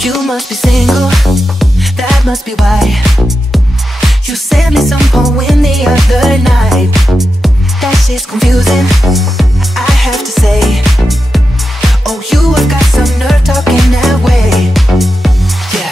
You must be single, that must be why. You sent me some poem the other night. That shit's confusing, I have to say. Oh, you have got some nerve talking that way. Yeah,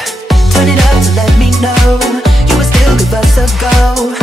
turn it up to let me know. You would still give us a go.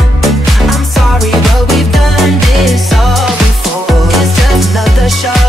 I'm sorry, but we've done this all before. It's just another show,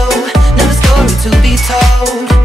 another story to be told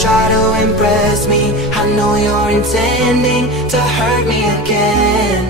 try to impress me. I know you're intending to hurt me again.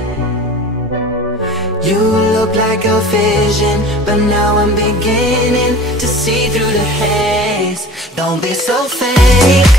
You look like a vision But now I'm beginning to see through the haze. Don't be so fake.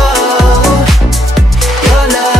Oh, your love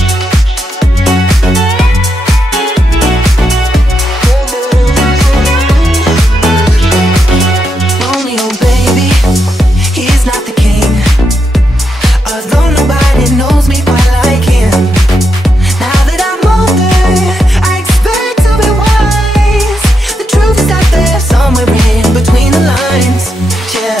in between the lines. Yeah,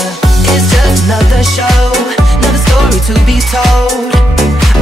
it's just another show, another story to be told.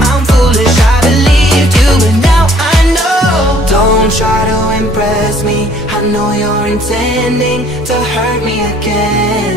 I'm foolish, I believed you, now I know. Don't try to impress me. I know you're intending to hurt me again.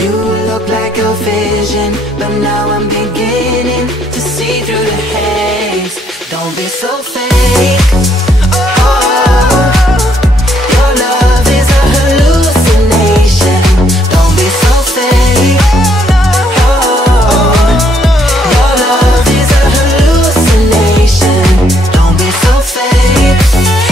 You look like a vision, but now I'm beginning to see through the haze. Don't be so fake.